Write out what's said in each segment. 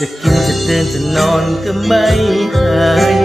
จะกินจะเดินจะนอนก็ไม่หาย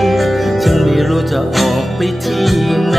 ฉันไม่รู้จะออกไปที่ไหน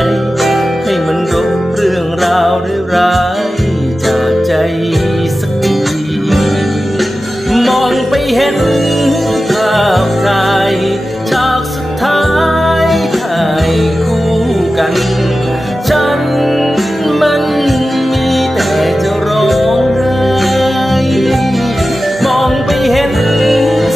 ให้มันรบเรื่องราวร้ายๆ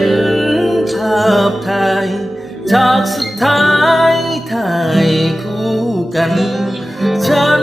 นภาพถ่ายฉากสุดท้ายถ่ายคู่กัน ฉัน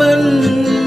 มัน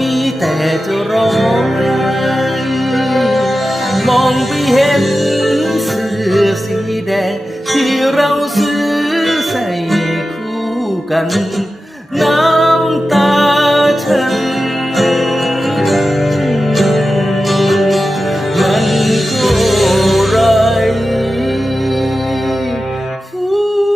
มีแต่จะร้องไห้มองไปเห็นเสื้อสีแดงที่เราซื้อใส่คู่กัน